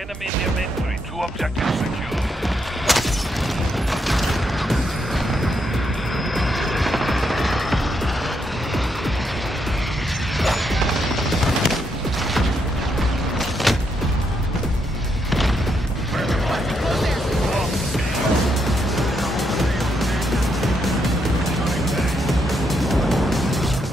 Enemy near entry. Two objectives secure.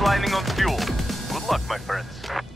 We're on fuel. Good luck, my friends.